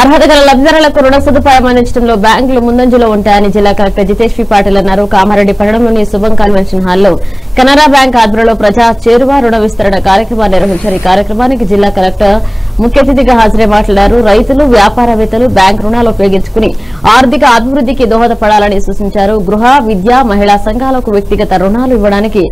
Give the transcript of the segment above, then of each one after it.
అర్హత గల లబ్దిదారులకు రుణ సదుపాయం అందించడంలో బ్యాంకులు ముందంజలో ఉంటాయని జిల్లా కలెక్టర్ జితేష్ వి పాటిల్ అన్నారు. కామారెడ్డి పట్టణంలోని శుభం కన్వెన్షన్ హాల్లో కెనరా బ్యాంక్ ఆధ్వర్యంలో ప్రజా చేరువ రుణ విస్తరణ కార్యక్రమాన్ని నిర్వహించారు. ఈ కార్యక్రమానికి జిల్లా కలెక్టర్ ముఖ్య అతిథిగా హాజరై మాట్లాడారు. రైతులు వ్యాపారవేత్తలు బ్యాంక్ రుణాలు ఉపయోగించుకుని ఆర్థిక అభివృద్ధికి దోహదపడాలని సూచించారు. గృహ విద్య మహిళా సంఘాలకు వ్యక్తిగత రుణాలు ఇవ్వడానికి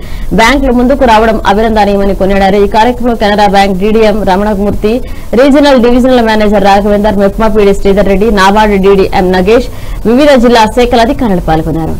బ్యాంకులు ముందుకు రావడం అభినందనీయమని కొనియాడారు. ఈ కార్యక్రమంలో Canara bank DDM Ramanamurthy regional divisional manager Raghavender MEPMA PD Sridhar Reddy NABARD DDM Nagesh వివిధ జిల్లా శాఖల అధికారులు పాల్గొన్నారు.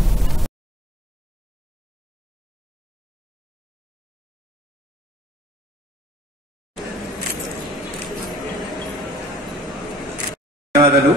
ధన్యవాదాలు.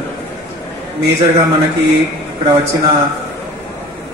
మేజర్గా మనకి ఇక్కడ వచ్చిన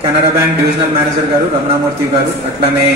కెనరా బ్యాంక్ డివిజనల్ మేనేజర్ గారు రమణామూర్తి గారు అట్లానే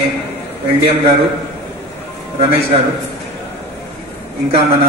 ఎల్డిఎం గారు రమేష్ గారు. ఇంకా మన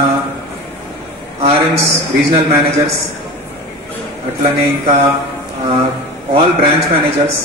ఆరెంజ్ రీజనల్ మేనేజర్స్ అట్లనే ఇంకా ఆల్ బ్రాంచ్ మేనేజర్స్.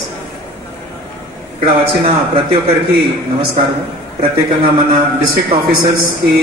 ఇక్కడ వచ్చిన ప్రతి ఒక్కరికి నమస్కారం. ప్రత్యేకంగా మన డిస్ట్రిక్ట్ ఆఫీసర్స్కి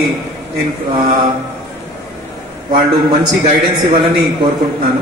నేను వాళ్ళు మంచి గైడెన్స్ ఇవ్వాలని కోరుకుంటున్నాను.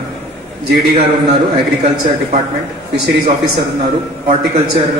జేడీ గారు ఉన్నారు అగ్రికల్చర్ డిపార్ట్మెంట్ ఫిషరీస్ ఆఫీసర్ ఉన్నారు హార్టికల్చర్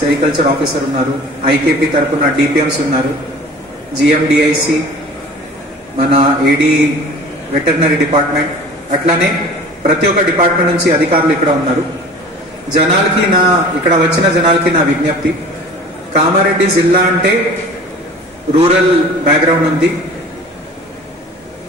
సెరికల్చర్ ఆఫీసర్ ఉన్నారు ఐకేపీ తరఫున డిపిఎంస్ ఉన్నారు జిఎండిఐసి మన ఏడీ వెటర్నరీ డిపార్ట్మెంట్ అట్లానే ప్రతి ఒక్క డిపార్ట్మెంట్ నుంచి అధికారులు ఇక్కడ ఉన్నారు. జనాలకి నా ఇక్కడ వచ్చిన జనాలకి నా విజ్ఞప్తి కామారెడ్డి జిల్లా అంటే రూరల్ బ్యాక్గ్రౌండ్ ఉంది.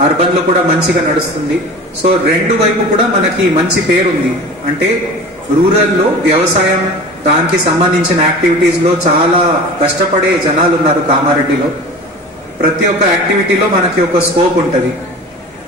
అర్బన్లో కూడా మంచిగా నడుస్తుంది. సో రెండు వైపు కూడా మనకి మంచి పేరుంది. అంటే రూరల్లో వ్యవసాయం దానికి సంబంధించిన యాక్టివిటీస్లో చాలా కష్టపడే జనాలు ఉన్నారు కామారెడ్డిలో. ప్రతి ఒక్క యాక్టివిటీలో మనకి ఒక స్కోప్ ఉంటుంది.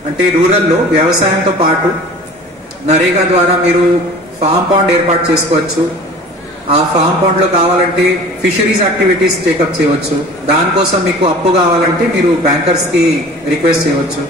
అంటే రూరల్లో వ్యవసాయంతో పాటు నరేగా ద్వారా మీరు ఫామ్ పాండ్ ఏర్పాటు చేసుకోవచ్చు. ఆ ఫామ్ పాండ్లో కావాలంటే ఫిషరీస్ యాక్టివిటీస్ టేకప్ చేయవచ్చు. దానికోసం మీకు అప్పు కావాలంటే మీరు బ్యాంకర్స్కి రిక్వెస్ట్ చేయవచ్చు.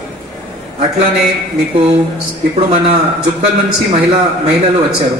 అట్లానే మీకు ఇప్పుడు మన జుక్కల్ నుంచి మహిళా మహిళలు వచ్చారు.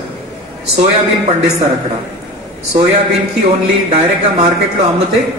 సోయాబీన్ పండిస్తారు అక్కడ. సోయాబీన్కి ఓన్లీ డైరెక్ట్గా మార్కెట్లో అమ్మితే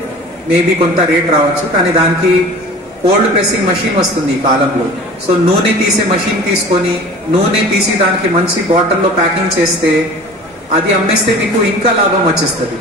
మేబీ కొంత రేట్ రావచ్చు కానీ దానికి కోల్డ్ ప్రెస్సింగ్ మషిన్ వస్తుంది ఈ కాలంలో. సో నూనె తీసే మషిన్ తీసుకొని నూనె తీసి దానికి మంచి బాటిల్లో ప్యాకింగ్ చేస్తే అది అమ్మేస్తే మీకు ఇంకా లాభం వచ్చేస్తుంది.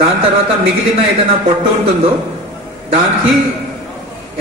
దాని తర్వాత మిగిలిన ఏదైనా పొట్టు ఉంటుందో దానికి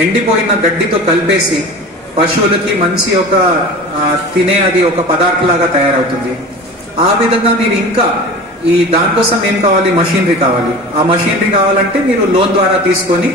ఎండిపోయిన గడ్డితో కలిపేసి పశువులకి మంచి ఒక తినే అది ఒక పదార్థలాగా తయారవుతుంది. ఆ విధంగా మీరు ఇంకా ఈ దానికోసం ఏం కావాలి? మషీనరీ కావాలి. ఆ మషినరీ కావాలంటే మీరు లోన్ ద్వారా తీసుకొని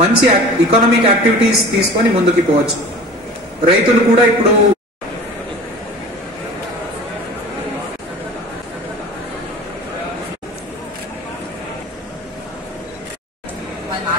మంచి ఎకనామిక్ యాక్టివిటీస్ తీసుకొని ముందుకు పోవచ్చు. రైతులు కూడా ఇప్పుడు వాళ్ళ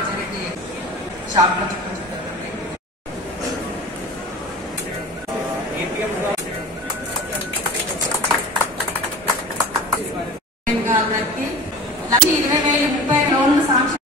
ఇరవై వేలు ముప్పై లోన్లు సాంక్షన్.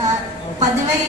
ఆ, పదివేలు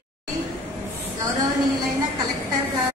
గౌరవనీయులైన కలెక్టర్ గారు.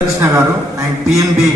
కృష్ణ గారు and PNB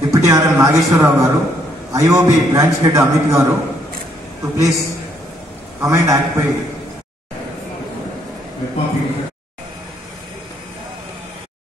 deputy RM Nageswararao గారు ఐఓబి బ్రాంచ్ హెడ్ అమిత్ గారు. To please comment act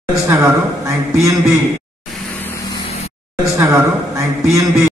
Krishna గారు అండ్ పిఎన్బి కృష్ణ గారు అండ్ పిఎన్బి